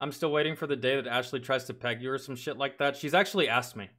I'm still waiting for the day that Ashley tries to peg you or some shit like that. She's actually asked me.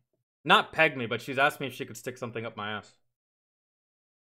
Not peg me, but she's asked me if she could stick something up my ass.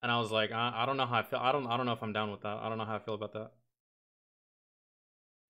And I was like, I, I don't know how I feel. I don't I don't know if I'm down with that. I don't know how I feel about that.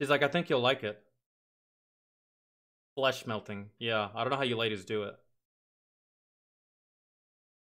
She's like, I think you'll like it. Flesh melting. Yeah, I don't know how you ladies do it.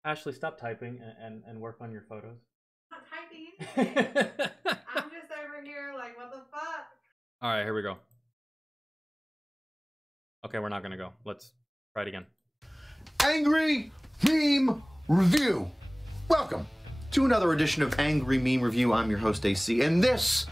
Ashley, stop typing and, and, and work on your photos. I'm typing. I'm just over here like, what the fuck? All right, here we go. Okay, we're not gonna go. Let's try it again. Angry Meme Review. Welcome to another edition of Angry Meme Review. I'm your host, AC, and this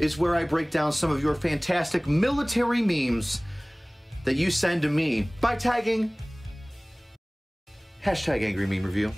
is where I break down some of your fantastic military memes that you send to me by tagging hashtag Angry Meme Review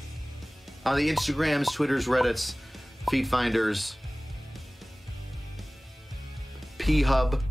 on the Instagrams, Twitters, Reddits, Feet Finders, P Hub.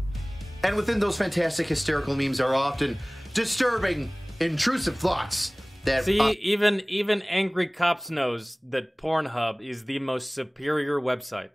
And within those fantastic hysterical memes are often disturbing, intrusive thoughts that See, uh, even even angry cops knows that Pornhub is the most superior website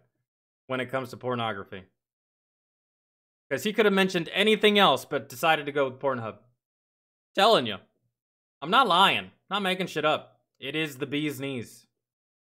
when it comes to pornography. Because he could have mentioned anything else, but decided to go with Pornhub. Telling you, I'm not lying, not making shit up. It is the bee's knees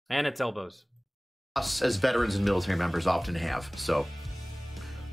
and its elbows. us as veterans and military members often have. So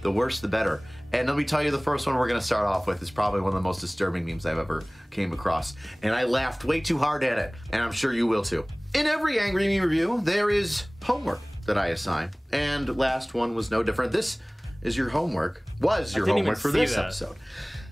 the worse, the better. And let me tell you, the first one we're going to start off with is probably one of the most disturbing memes I've ever came across. And I laughed way too hard at it, and I'm sure you will too. In every Angry Meme review, there is homework that I assign. And last one was no different. This is your homework, was your homework for this that. episode.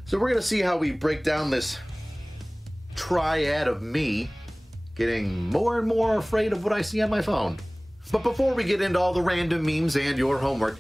So we're going to see how we break down this triad of me getting more and more afraid of what I see on my phone. But before we get into all the random memes and your homework,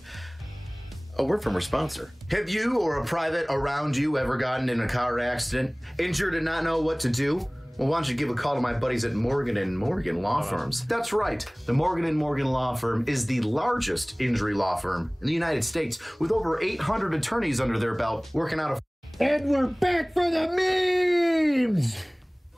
a word from our sponsor. Have you or a private around you ever gotten in a car accident, injured and not know what to do? Well, why don't you give a call to my buddies at Morgan and Morgan Law Firms? That's right. The Morgan and Morgan Law Firm is the largest injury law firm in the United States, with over 800 attorneys under their belt working out of And we're back for the memes!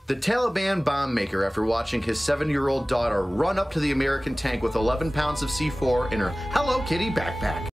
The Taliban bomb maker, after watching his seven year old daughter run up to the American tank with 11 pounds of C4 in her Hello Kitty backpack.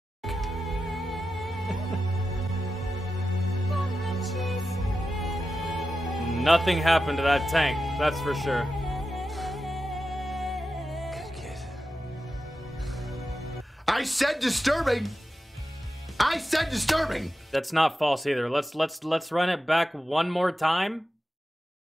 Nothing happened to that tank, that's for sure. I said disturbing! I said disturbing! That's not false either. Let's let's let's run it back one more time.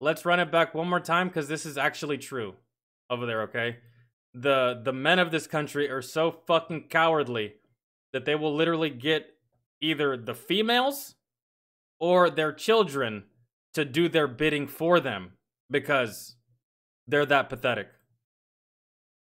Let's run it back one more time because this is actually true over there. Okay, the the men of this country are so fucking cowardly that they will literally get either the females or their children to do their bidding for them because they're that pathetic.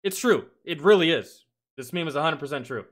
It's true. It really is. This meme is 100% true.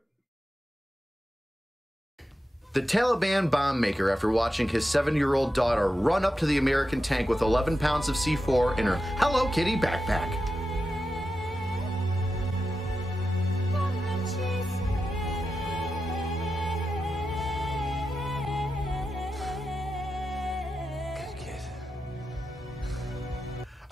The Taliban bomb maker, after watching his seven year old daughter run up to the American tank with 11 pounds of C4 in her Hello Kitty backpack.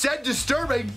Said disturbing!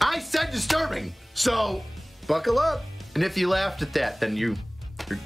I said disturbing! So, buckle up. And if you laughed at that, then you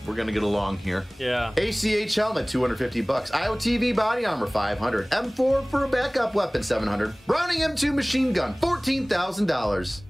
we're gonna get along here. Yeah. ACH helmet, 250 bucks. IOTV body armor, 500. M4 for a backup weapon, 700. Browning M2 machine gun, $14,000.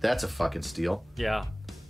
That's a fucking steal. Yeah.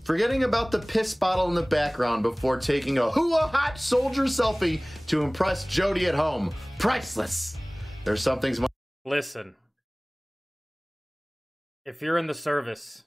Forgetting about the piss bottle in the background before taking a hoo hot soldier selfie to impress Jody at home. Priceless. There's some things Listen. If you're in the service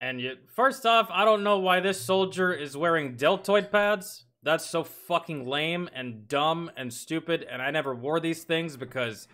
and you first off, I don't know why this soldier is wearing deltoid pads. That's so fucking lame and dumb and stupid and I never wore these things because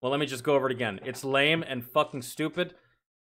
well, let me just go over it again. It's lame and fucking stupid.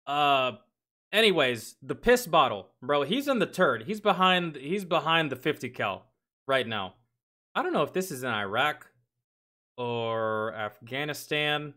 Uh anyways, the piss bottle. Bro, he's in the turd. He's behind he's behind the 50 cal right now. I don't know if this is in Iraq or Afghanistan.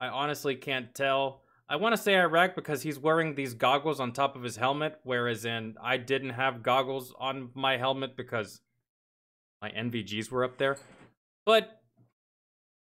I honestly can't tell. I want to say Iraq because he's wearing these goggles on top of his helmet, whereas in I didn't have goggles on my helmet because my NVGs were up there. But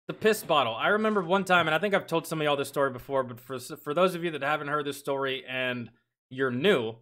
the piss bottle. I remember one time, and I think I've told some of y'all this story before, but for for those of you that haven't heard this story and you're new,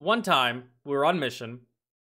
one time we were on mission.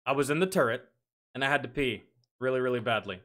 I was in the turret. and I had to pee really, really badly.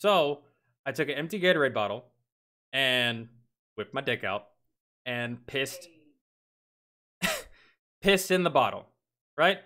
So I took an empty Gatorade bottle and whipped my dick out and pissed pissed in the bottle, right?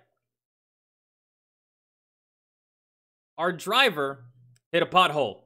Our driver hit a pothole.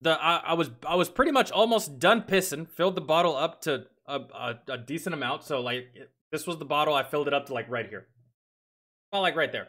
The I, I was I was pretty much almost done pissing. Filled the bottle up to a, a, a decent amount. So like it- this was the bottle. I filled it up to like right here. About like right there.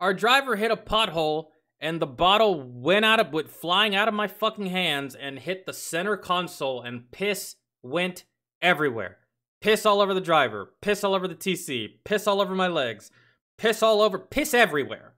Our driver hit a pothole and the bottle went out of went flying out of my fucking hands and hit the center console and piss went everywhere. Piss all over the driver, piss all over the TC, piss all over my legs, piss all over piss everywhere.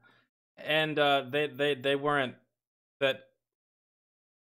And uh they they they weren't that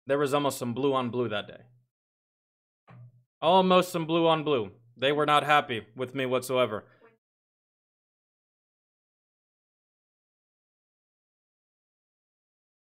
there was almost some blue on blue that day. Almost some blue on blue. They were not happy with me whatsoever.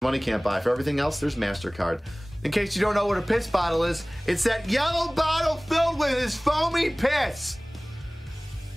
Money can't buy. For everything else, there's MasterCard. In case you don't know what a piss bottle is, it's that yellow bottle filled with his foamy piss.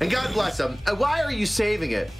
And God bless him. Uh, Why are you saving it?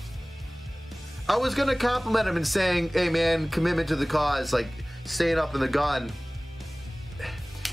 I was gonna compliment him and saying, "Hey man, commitment to the cause, like staying up in the gun."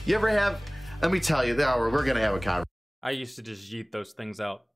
You ever have? Let me tell you, now we're, gonna have a conversation. I used to just yeet those things out.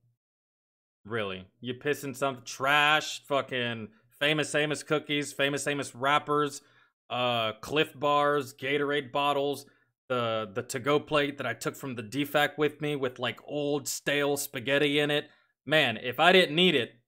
Really. You piss in some trash, fucking famous Amos cookies, famous Amos wrappers, uh Clif bars, Gatorade bottles, the the to-go plate that I took from the DFAC with me with like old stale spaghetti in it. Man, if I didn't need it,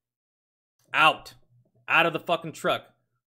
out. Out of the fucking truck.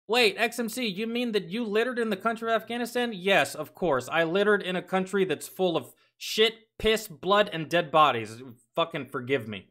Wait, XMC, you mean that you littered in the country of Afghanistan? Yes, of course. I littered in a country that's full of shit, piss, blood, and dead bodies. Fucking forgive me.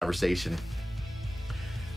conversation.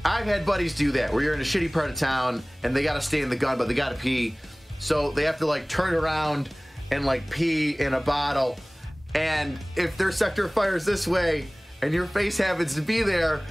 I've had buddies do that where you're in a shitty part of town and they got to stay in the gun, but they got to pee. So they have to like turn around and like pee in a bottle. And if their sector fires this way and your face happens to be there,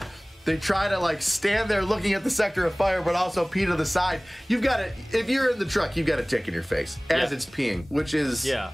they try to like stand there looking at the sector of fire, but also pee to the side. You've got to, if you're in the truck, you've got a tick in your face as Yeah. it's peeing, which is Yeah,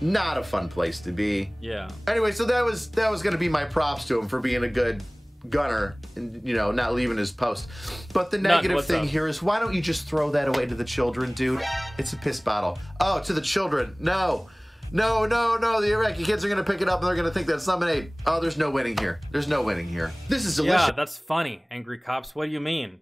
not a fun place to be yeah. anyway, so that was that was gonna be my props to him for being a good gunner and you know not leaving his post. But the negative thing up? here is why don't you just throw that away to the children, dude? It's a piss bottle. Oh, to the children. No. No, no, no. The Iraqi kids are gonna pick it up and they're gonna think that's lemonade. Oh, there's no winning here. There's no winning here. This is delicious. Yeah, that's funny, angry cops. What do you mean?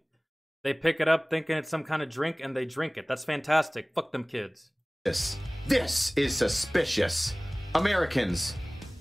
They pick it up thinking it's some kind of drink and they drink it. That's fantastic. Fuck them kids. This, this is suspicious. Americans.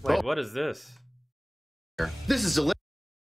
Wait, Oh. what is this? This is delicious.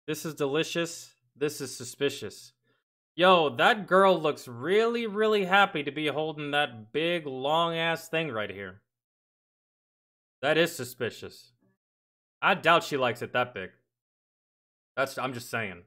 This is delicious. This is suspicious. Yo, that girl looks really, really happy to be holding that big, long ass thing right here. That is suspicious. I doubt she likes it that big. That's, I'm just saying.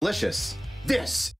Delicious. This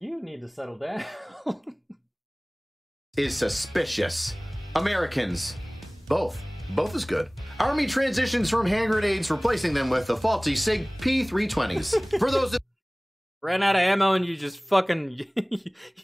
You need to settle down. is suspicious. Americans. Both. Both is good. Army transitions from hand grenades, replacing them with the faulty SIG P320s. For those Ran out of ammo and you just fucking you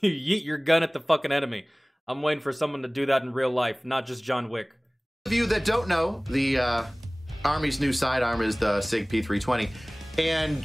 yeet your gun at the fucking enemy. I'm waiting for someone to do that in real life, not just John Wick. of you that don't know, the uh, Army's new sidearm is the SIG P320. And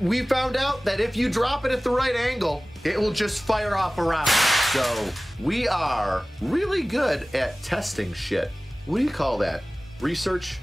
we found out that if you drop it at the right angle, it will just fire off a round. So we are really good at testing shit. What do you call that? Research?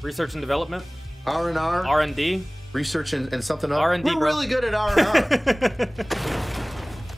Research and development, R&R? R&D. research and, and something else. R&D, We're bro. really good at R and R.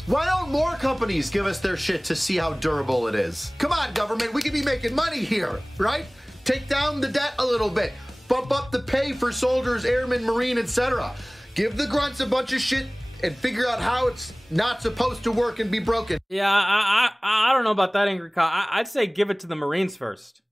Why don't more companies give us their shit to see how durable it is? Come on, government, we could be making money here, right? Take down the debt a little bit, bump up the pay for soldiers, airmen, marine, etc. Give the grunts a bunch of shit and figure out how it's not supposed to work and be broken. Yeah, I, I I don't know about that angry cop. I, I'd say give it to the Marines first.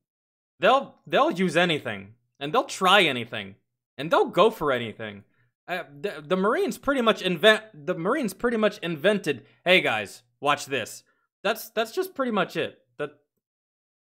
They'll they'll use anything and they'll try anything and they'll go for anything. Uh, the, the Marines pretty much invent the Marines pretty much invented. Hey guys, watch this. That's that's just pretty much it. That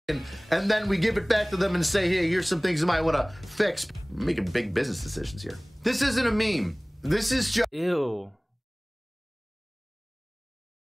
And, and then we give it back to them and say, hey, here's some things you might want to fix. We're making big business decisions here. This isn't a meme. This is just. ew.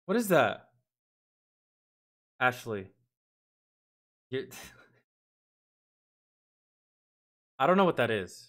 What is that? Ashley. I don't know what that is.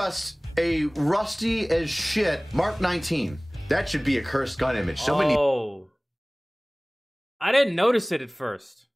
Just a rusty as shit Mark 19. That should be a cursed gun image. Somebody oh. I didn't notice it at first.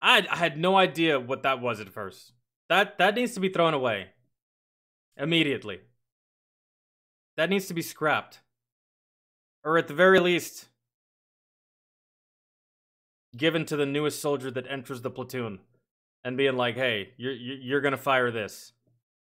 I, I had no idea what that was at first. That that needs to be thrown away. Immediately. That needs to be scrapped. Or at the very least, given to the newest soldier that enters the platoon and being like, "Hey, you're you're gonna fire this.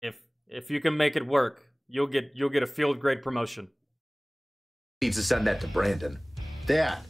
If if you can make it work, you'll get you'll get a field grade promotion." needs to send that to Brandon. That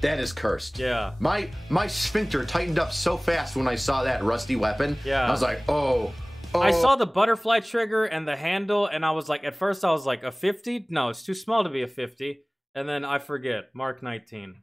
that is cursed. Yeah. My my sphincter tightened up so fast when I saw that rusty weapon. Yeah. I was like, oh. oh. I saw oh. the butterfly trigger and the handle, and I was like, at first I was like, a 50? No, it's too small to be a 50. And then I forget, Mark 19.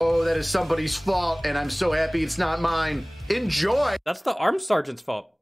Oh, that is somebody's fault, and I'm so happy it's not mine. Enjoy. That's the arm sergeant's fault.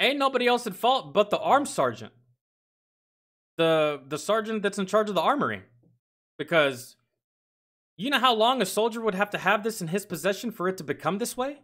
Ain't nobody else at fault but the arm sergeant. The the sergeant that's in charge of the armory. Because you know how long a soldier would have to have this in his possession for it to become this way?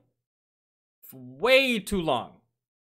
Way too long.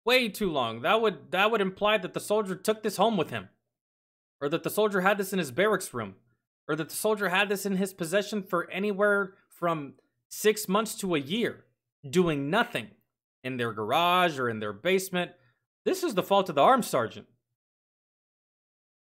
Way too long. That would that would imply that the soldier took this home with him. Or that the soldier had this in his barracks room. Or that the soldier had this in his possession for anywhere from six months to a year, doing nothing in their garage or in their basement. This is the fault of the arms sergeant.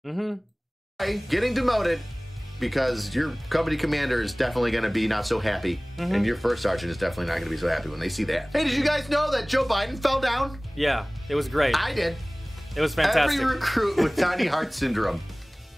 Mm-hmm. Getting demoted because your company commander is definitely going to be not so happy, Mm-hmm. and your first sergeant is definitely not going to be so happy when they see that. Hey, did you guys know that Joe Biden fell down? Yeah, it was great. I did. It was fantastic. Every recruit with tiny heart syndrome.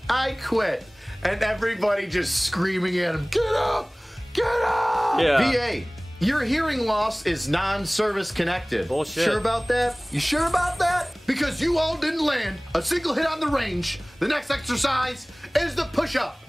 I quit, and everybody just screaming at him, "Get up! Get up!" Yeah. VA, your hearing loss is non-service connected. Bullshit. Sure about that? You sure about that? Because you all didn't land a single hit on the range. The next exercise is the push-up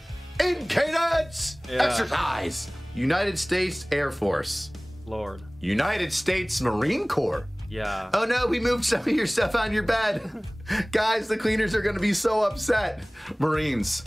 in cadence Yeah. exercise. United States Air Force. Lord. United States Marine Corps. Yeah. Oh no, we moved some of your stuff on your bed. Guys, the cleaners are gonna be so upset. Marines.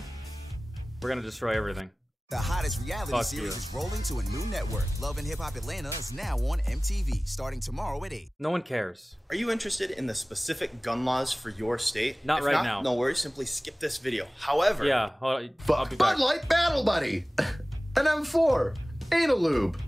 We're gonna destroy everything. The hottest reality Fuck series you. is rolling to a new network. Love and Hip Hop Atlanta is now on MTV, starting tomorrow at 8. No one cares. Are you interested in the specific gun laws for your state? Not If right not, now. No worries, simply skip this video. However, Yeah. Hold on, I'll Fuck be Bud. Light Battle Buddy. An M4. Anal lube.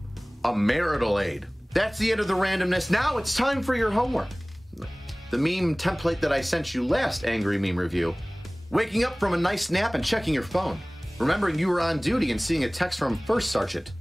A marital aid. That's the end of the randomness. Now it's time for your homework. The meme template that I sent you last Angry Meme Review. Waking up from a nice nap and checking your phone. Remembering you were on duty and seeing a text from First Sergeant.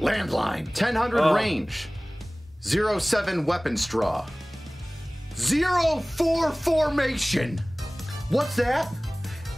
Landline. 1000 Oh. range. 07 weapons draw. 04 formation. What's that?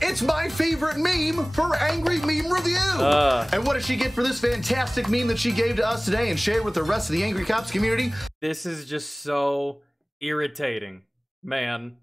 It's my favorite meme for Angry Meme Review. Uh. and what does she get for this fantastic meme that she gave to us today and shared with the rest of the Angry Cops community? This is just so irritating, man.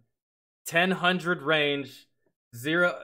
1000 range, 0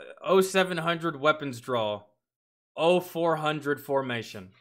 0700 weapons draw, 0400 formation.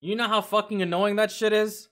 You know how fucking annoying that shit is?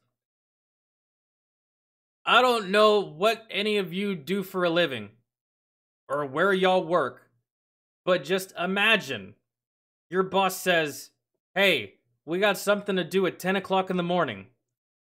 I don't know what any of you do for a living or where y'all work, but just imagine your boss says, Hey, we got something to do at 10 o'clock in the morning.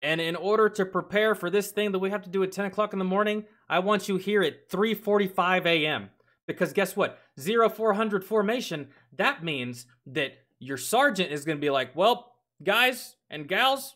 And in order to prepare for this thing that we have to do at 10 o'clock in the morning, I want you here at 3:45 a.m. Because guess what? 0400 formation, that means that your sergeant is going to be like, "Well, guys and gals,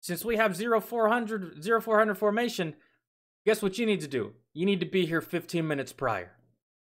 since we have 0400 0400 formation, guess what you need to do? You need to be here 15 minutes prior."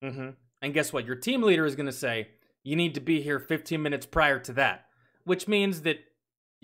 Mhm. And guess what? Your team leader is going to say, "You need to be here 15 minutes prior to that." Which means that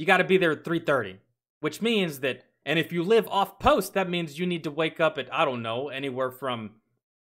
you got to be there at 3:30 which means that and if you live off post that means you need to wake up at i don't know anywhere from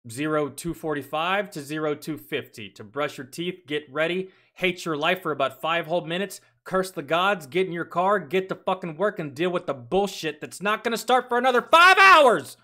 0245 to 0250 to brush your teeth get ready hate your life for about five whole minutes curse the gods get in your car get to fucking work and deal with the bullshit that's not gonna start for another five hours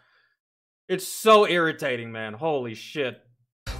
it's so irritating man holy shit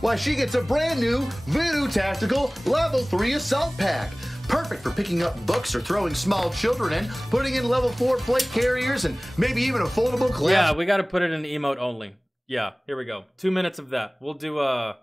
Why, she gets a brand new Voodoo Tactical Level 3 Assault Pack. Perfect for picking up books or throwing small children in, putting in level 4 plate carriers, and maybe even a foldable glass. Yeah we gotta put it in emote only. Yeah here we go. Two minutes of that. We'll do uh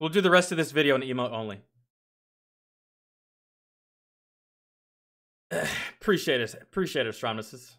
we'll do the rest of this video in emote only. Appreciate it. Appreciate it astronomers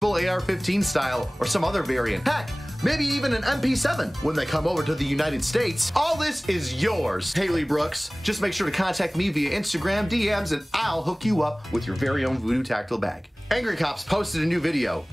Full AR-15 style or some other variant. Heck, maybe even an MP7 when they come over to the United States. All this is yours, Haley Brooks. Just make sure to contact me via Instagram DMs and I'll hook you up with your very own Voodoo Tactical bag. Angry Cops posted a new video.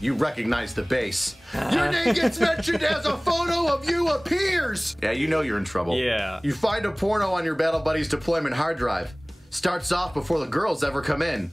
You recognize the base. Uh-huh. Your name gets mentioned as a photo of you appears. Yeah, you know you're in trouble. Yeah. You find a porno on your Battle Buddies deployment hard drive. Starts off before the girls ever come in.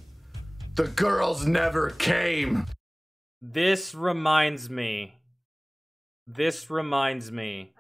The girls never came. This reminds me. This reminds me.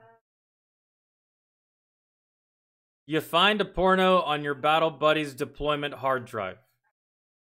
You find a porno on your Battle Buddies deployment hard drive.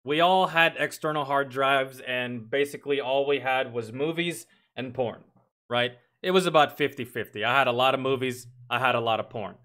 We all had external hard drives, and basically all we had was movies and porn, right? It was about 50 50. I had a lot of movies, I had a lot of porn.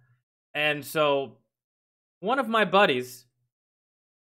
And so one of my buddies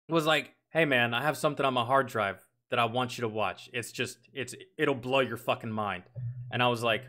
was like, hey man, I have something on my hard drive that I want you to watch. It's just, it's, it'll blow your fucking mind. And I was like,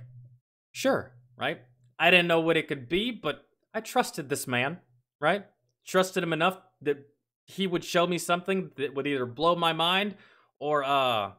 sure, right? I didn't know what it could be, but I trusted this man, right? Trusted him enough that he would show me something that would either blow my mind or uh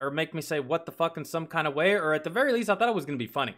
or make me say what the fuck in some kind of way or at the very least I thought it was to be funny.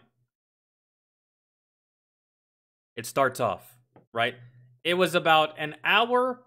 It starts off, right? It was about an hour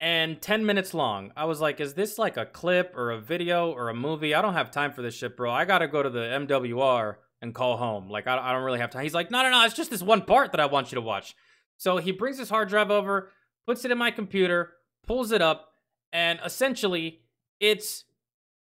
and 10 minutes long. I was like, is this like a clip or a video or a movie? I don't have time for this shit, bro. I got to go to the MWR and call home. Like, I, I don't really have time. He's like, no, no, no, it's just this one part that I want you to watch. So he brings his hard drive over, puts it in my computer, pulls it up, and essentially it's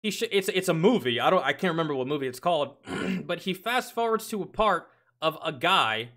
he sh- it's it's a movie. I don't I can't remember what movie it's called, but he fast forwards to a part of a guy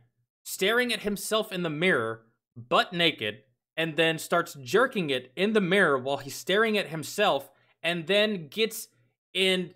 staring at himself in the mirror, butt naked, and then starts jerking it in the mirror while he's staring at himself, and then gets in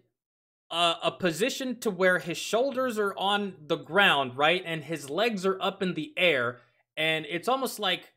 a, a position to where his shoulders are on the ground, right, and his legs are up in the air, and it's almost like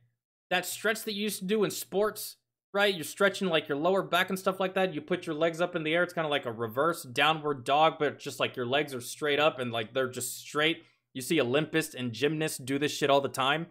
that stretch that you used to do in sports, right? You're stretching like your lower back and stuff like that. You put your legs up in the air. It's kind of like a reverse downward dog, but just like your legs are straight up and like they're just straight. You see Olympists and gymnasts do this shit all the time.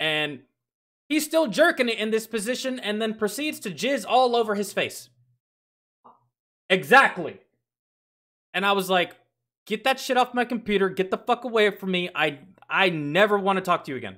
And he's still jerking it in this position and then proceeds to jizz all over his face. Exactly. And I was like, get that shit off my computer. Get the fuck away from me. I I never want to talk to you again.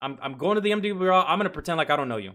I'm I'm going to the MWR. I'm gonna pretend like I don't know you.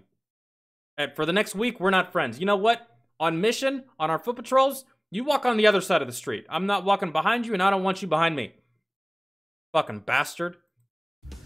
And for the next week, we're not friends. You know what? On mission, on our foot patrols, you walk on the other side of the street. I'm not walking behind you, and I don't want you behind me. Fucking bastard.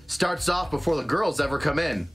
Starts off before the girls ever come in.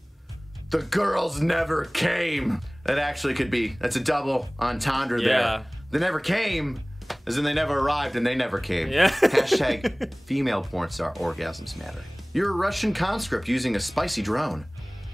The girls never came. That actually could be. That's a double entendre Yeah. there. They never came, as in they never arrived and they never came. Yeah. Hashtag female porn star orgasms matter. You're a Russian conscript using a spicy drone.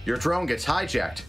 Your drone gets hijacked.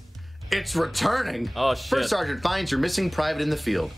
It's returning. Oh, shit. First sergeant finds your missing private in the field.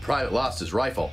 Private lost his rifle.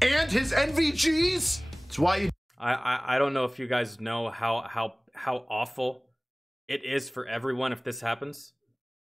And his NVGs? It's why you I, I I don't know if you guys know how how how awful it is for everyone if this happens.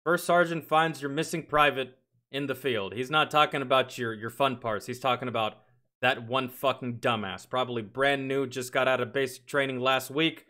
First sergeant finds your missing private in the field. He's not talking about your your fun parts. He's talking about that one fucking dumbass, probably brand new, just got out of basic training last week,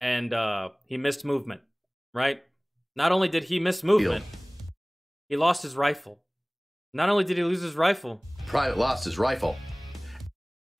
and uh, he missed movement. Right? Not only did he miss movement, he lost his rifle. Not only did he lose his rifle, private lost his rifle.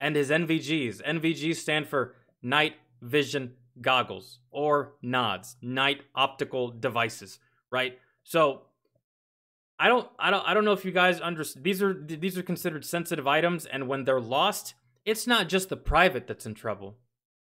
and his NVGs. NVGs stand for night vision goggles or NODs, night optical devices, right? So I don't I don't I don't know if you guys understand these are these are considered sensitive items and when they're lost, it's not just the private that's in trouble.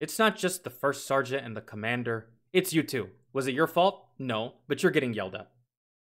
It's not just the first sergeant and the commander. It's you too. Was it your fault? No, but you're getting yelled at.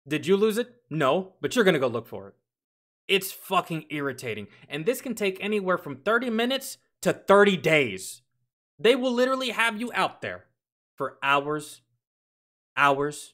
Did you lose it? No, but you're going to go look for it. It's fucking irritating. And this can take anywhere from 30 minutes to 30 days. They will literally have you out there for hours, hours,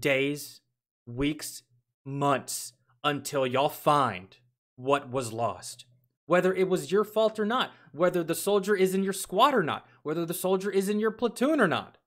days, weeks, months until y'all find what was lost. Whether it was your fault or not, whether the soldier is in your squad or not, whether the soldier is in your platoon or not.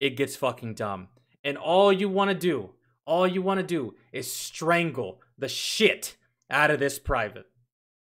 It gets fucking dumb. And all you want to do, all you want to do is strangle the shit out of this private.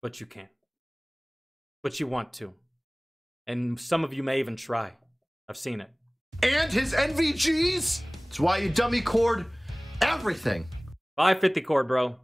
But you can't. But you want to. And some of you may even try. I've seen it. And his NVGs? It's why you dummy cord everything. 550 cord, bro.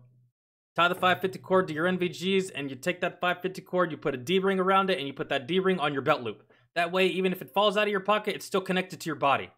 tie the 550 cord to your NVGs, and you take that 550 cord, you put a D ring around it, and you put that D ring on your belt loop. That way, even if it falls out of your pocket, it's still connected to your body.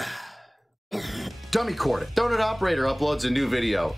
Dummy cord. Donut operator uploads a new video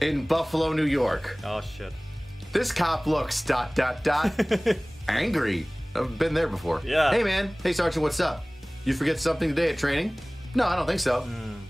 in Buffalo, New York. Oh shit. This cop looks dot dot dot angry. I've been there before. Yeah. Hey man. Hey Sergeant, what's up? You forget something today at training? No, I don't think so. Hmm.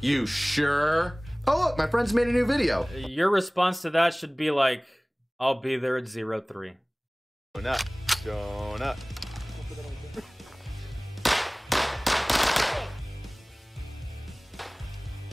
You sure? Oh look, my friend's made a new video. Your response to that should be like, "I'll be there at zero three. Donut. Donut.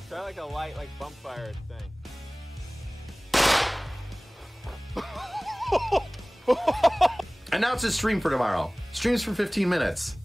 Try like a light, like bump fire thing. Announces stream for tomorrow. Streams for 15 minutes.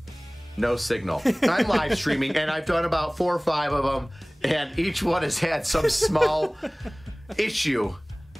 No signal. I'm live streaming and I've done about four or five of them, and each one has had some small issue.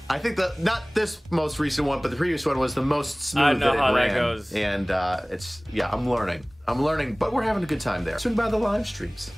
I think the not this most recent one, but the previous one was the most smooth I know that it how that goes. And uh, it's yeah, I'm learning. I'm learning, but we're having a good time there. Swing by the live streams.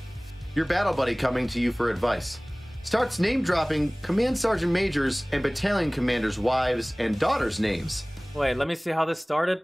Your battle buddy coming to you for advice. Starts name dropping command sergeant majors and battalion commanders' wives and daughters' names. Wait, let me see how this started.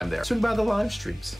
I'm there. Swing by the live streams.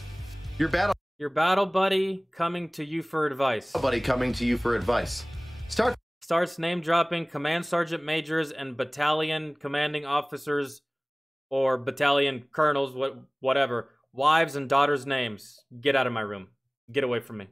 Your battle Your battle buddy coming to you for advice. buddy coming to you for advice. Start Starts name dropping command sergeant majors and battalion commanding officers or battalion colonels, what whatever, wives and daughters' names. Get out of my room. Get away from me.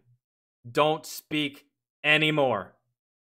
Don't speak anymore.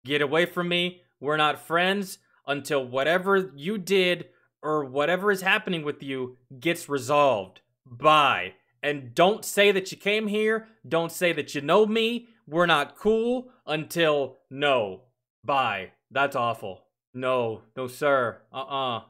Get away from me. We're not friends until whatever you did or whatever is happening with you gets resolved. Bye. And don't say that you came here. Don't say that you know me. We're not cool until no. Bye. That's awful. No, no, sir. Uh uh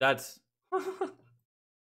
That's.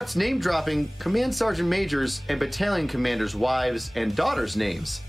Starts name dropping command sergeant majors and battalion commanders' wives and daughters' names.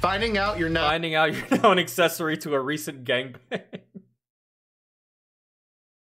Finding out you're not Finding out you're now an accessory to a recent gangbang.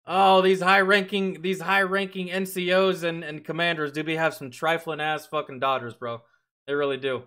oh, these high-ranking, these high-ranking NCOs and, and commanders do be have some trifling ass fucking daughters, bro. They really do.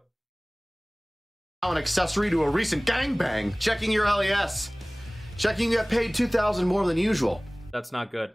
Now an accessory to a recent gangbang. Checking your LES. Checking you got paid 2000 more than usual. That's not good.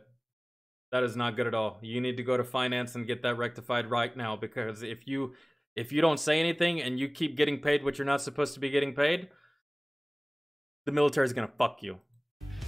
That is not good at all. You need to go to finance and get that rectified right now because if you if you don't say anything and you keep getting paid what you're not supposed to be getting paid, the military's going to fuck you.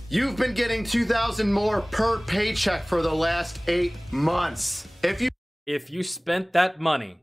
You've been getting 2000 more per paycheck for the last 8 months. If you If you spent that money,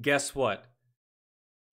guess what?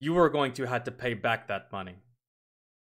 You are going to have to pay back that money.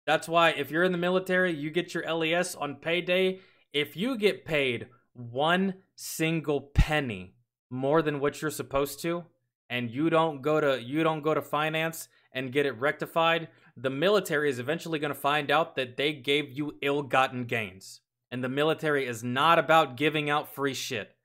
That's why if you're in the military, you get your LES on payday. If you get paid one single penny more than what you're supposed to, and you don't go to you don't go to finance and get it rectified, the military is eventually going to find out that they gave you ill-gotten gains. And the military is not about giving out free shit.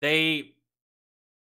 They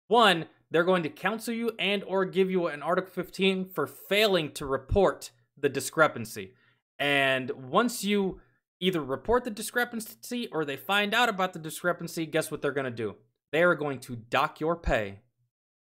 one, they're going to counsel you and or give you an Article 15 for failing to report the discrepancy. And once you either report the discrepancy or they find out about the discrepancy, guess what they're going to do? They are going to dock your pay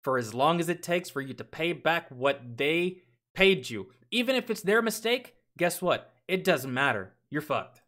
for as long as it takes for you to pay back what they paid you. Even if it's their mistake, guess what? It doesn't matter. You're fucked.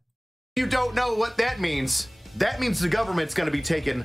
you don't know what that means, that means the government's going to be taking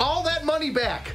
all that money back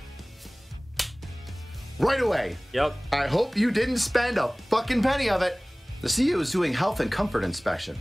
right away. Yep. I hope you didn't spend a fucking penny of it. The CEO is doing health and comfort inspection.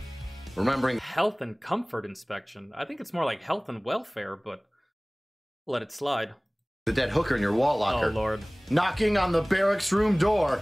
Remembering Health and comfort inspection. I think it's more like health and welfare, but let it slide. The dead hooker in your wall oh, locker. Oh, Lord. Knocking on the barracks room door.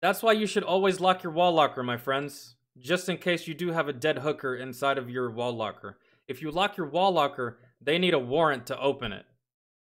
That's why you should always lock your wall locker, my friends. Just in case you do have a dead hooker inside of your wall locker. If you lock your wall locker, they need a warrant to open it.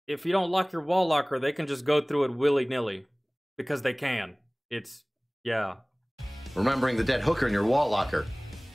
If you don't lock your wall locker, they can just go through it willy nilly. Because they can. It's, yeah. Remembering the dead hooker in your wall locker.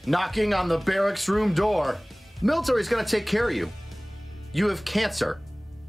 Knocking on the barracks room door. Military's gonna take care of you. You have cancer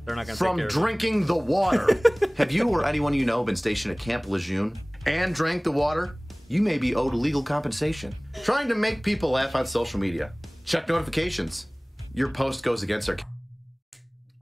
They're not going to from drinking the water. have you or anyone you know been stationed at Camp Lejeune and drank the water? You may be owed legal compensation. Trying to make people laugh on social media. Check notifications. Your post goes against our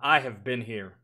I have been here.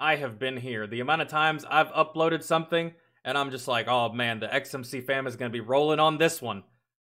I have been here. The amount of times I've uploaded something and I'm just like, oh man, the XMC fam is going to be rolling on this one.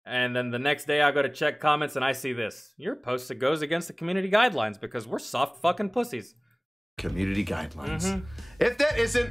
And then the next day I go to check comments and I see this. Your post that goes against the community guidelines because we're soft fucking pussies. Community guidelines. Mhm. If that isn't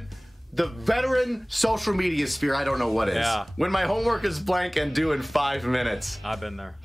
the veteran social media sphere, I don't know what is. Yeah. When my homework is blank and due in five minutes. I've been there.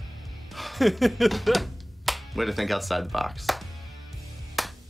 Way to think outside the box.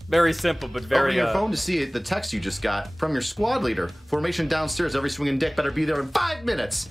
Very simple, but very. Open your uh, phone to see the text you just got from your squad leader. Formation downstairs. Every swinging dick better be there in five minutes.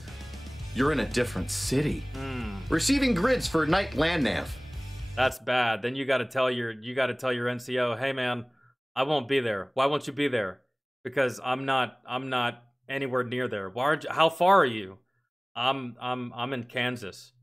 You're in a different city. Hmm. Receiving grids for night land nav. That's bad. Then you got to tell your you got to tell your NCO, "Hey man, I won't be there. Why won't you be there? Because I'm not I'm not anywhere near there. Why aren't you, how far are you? I'm I'm I'm in Kansas.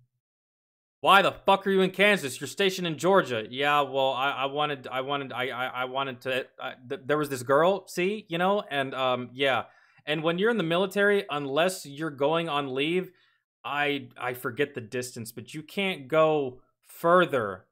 Why the fuck are you in Kansas? You're stationed in Georgia. Yeah, well, I, I wanted I wanted I I, I wanted to I, th- there was this girl, see, you know, and um yeah. And when you're in the military, unless you're going on leave, I I forget the distance, but you can't go further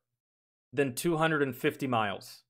than 250 miles.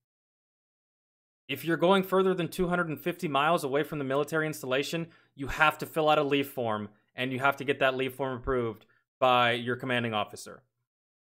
If you're going further than 250 miles away from the military installation, you have to fill out a leave form and you have to get that leave form approved by your commanding officer.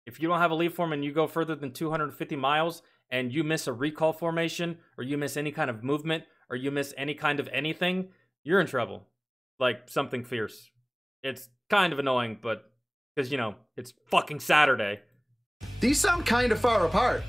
If you don't have a leave form and you go further than 250 miles and you miss a recall formation or you miss any kind of movement or you miss any kind of anything, you're in trouble. Like something fierce. It's kind of annoying, but because, you know, it's fucking Saturday. These sound kind of far apart.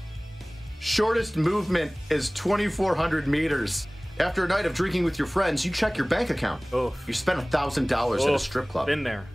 Shortest movement is 2,400 meters. After a night of drinking with your friends, you check your bank account. Oh. You spent $1,000 at a strip club. Been there.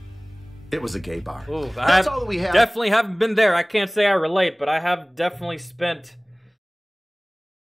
It was a gay bar. Ooh, That's all that we have. Definitely haven't been there. I can't say I relate, but I have definitely spent.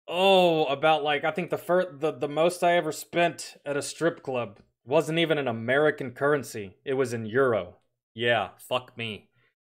Oh, about like I think the fir- the the most I ever spent at a strip club wasn't even in American currency. It was in euro. Yeah, fuck me.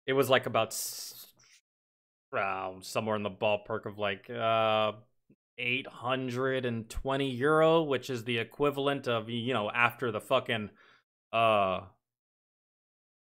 It was like about around somewhere in the ballpark of like uh 820 euro, which is the equivalent of you know after the fucking uh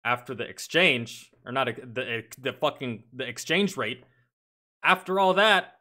after the exchange or not the the fucking the exchange rate after all that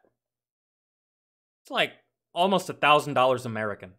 it's like almost a thousand dollars american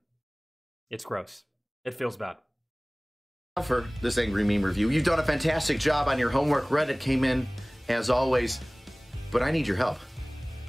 it's gross it feels bad for this angry meme review. You've done a fantastic job on your homework. Reddit came in as always, but I need your help.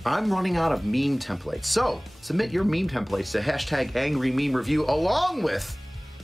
I'm running out of meme templates. So submit your meme templates to hashtag angry meme review along with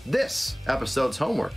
this episode's homework.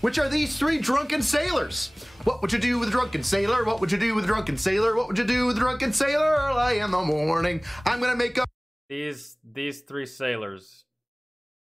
Which are these three drunken sailors? What would you do with a drunken sailor? What would you do with a drunken sailor? What would you do with a drunken sailor early in the morning? I'm gonna make up these these three sailors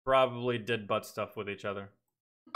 probably did butt stuff with each other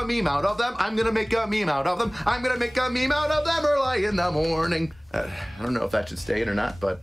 a meme out of them. I'm gonna make a meme out of them. I'm gonna make a meme out of them early in the morning. Uh, I don't know if that should stay in or not, but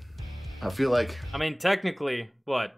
I feel like i mean technically what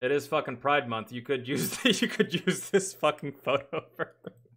it is fucking pride month you could use you could use this fucking photo for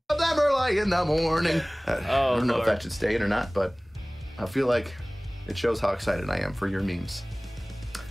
of them early in the morning. Uh, Oh, I don't know if that should stay in or not, but I feel like it shows how excited I am for your memes.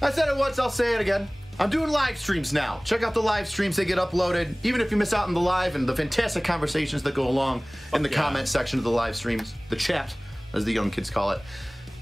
I said it once, I'll say it again. I'm doing live streams now. Check out the live streams, they get uploaded. Even if you miss out on the live and the fantastic conversations that go along in the yeah. comment section of the live streams, the chat, as the young kids call it,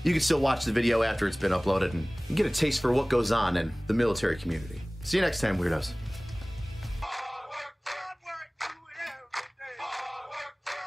you can still watch the video after it's been uploaded and get a taste for what goes on in the military community. See you next time, weirdos.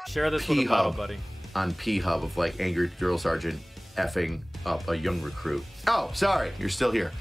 share this with a P-Hub. bottle buddy on P Hub of like angry drill sergeant effing up a young recruit. Oh, sorry, you're still here.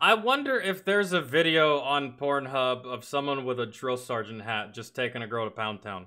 I wonder if there's a video on Pornhub of someone with a drill sergeant hat just taking a girl to Pound Town.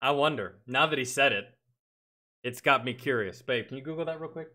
I wonder. Now that he said it, it's got me curious. Babe, can you Google that real quick?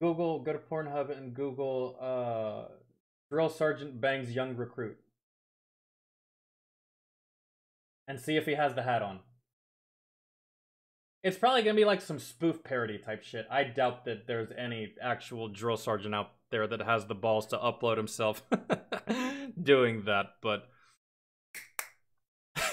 Google, go to Pornhub and Google uh, drill sergeant bangs young recruit. And see if he has the hat on. It's probably gonna be like some spoof parody type shit. I doubt that there's any actual drill sergeant out there that has the balls to upload himself doing that, but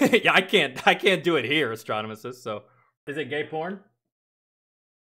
yeah, I can't I can't do it here, Astronomicist, so is it gay porn?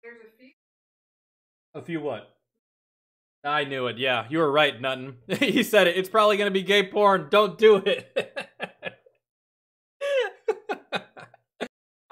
There's a few. A few what? I knew it, yeah. You were right, Nutton. he said it. It's probably gonna be gay porn. Don't do it.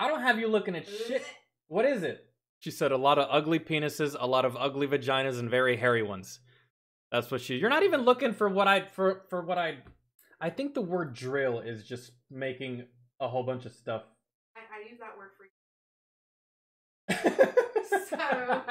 I don't have you looking at shit. What is it? She said a lot of ugly penises, a lot of ugly vaginas, and very hairy ones. That's what she. You're not even looking for what I for for what I. I think the word drill is just making a whole bunch of stuff. I, I I use that word for So-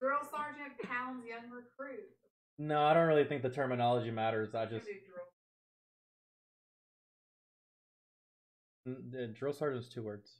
drill sergeant pounds young recruit. no, I don't really think the terminology matters. I I just do Mm, the drill sergeant's two words.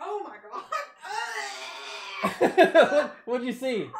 Oh my god. what, what'd you see? Oh my god,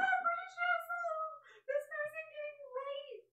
I'm British asshole! This person getting raped!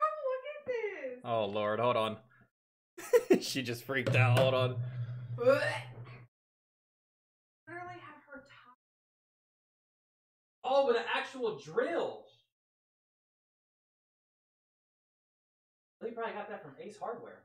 Come look at this! Oh lord, hold on. she just freaked out. Hold on. Literally have her top. Oh, with an actual drill. They probably got that from Ace Hardware.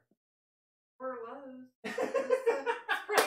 or Lowe's. It's a pretty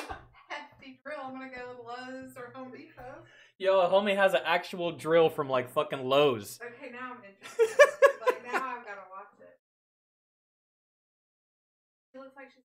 hefty drill. I'm gonna go with Lowe's or Home Depot. Yo, a homie has an actual drill from like fucking Lowe's. Okay, now I'm interested. like now I've gotta watch it. She looks like she's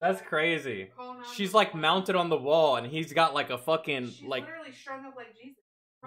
That's crazy. She's like phone. mounted on the wall, and he's got like a fucking She's like literally strung up like Jesus.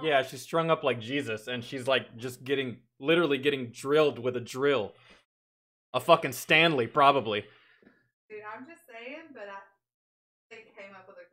yeah, she's strung up like Jesus, and she's like just getting literally getting drilled with a drill. A fucking Stanley, probably. Dude, I'm just saying, but I they came up with a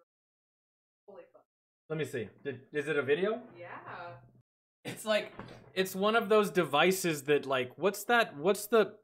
holy fuck. Let me see. Did, is it a video? Yeah. It's like it's one of those devices that like what's that? What's the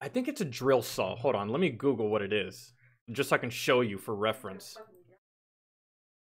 I think it's a drill saw. Hold on, let me Google what it is, just so I can show you for reference.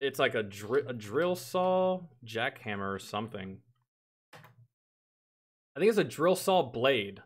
It's like a, dri- a drill saw, jackhammer, or something. I think it's a drill saw blade.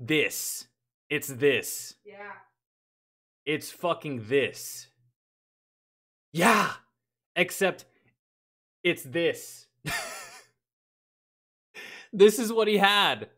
This. It's this. Yeah. It's fucking this. Yeah! Except it's this. this is what he had.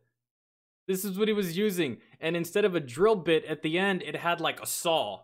This is what he was using. And instead of a drill bit at the end, it had like a saw,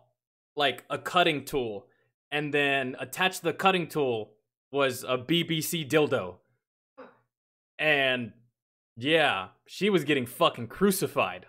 like a cutting tool. And then attached to the cutting tool was a BBC dildo. And yeah, she was getting fucking crucified.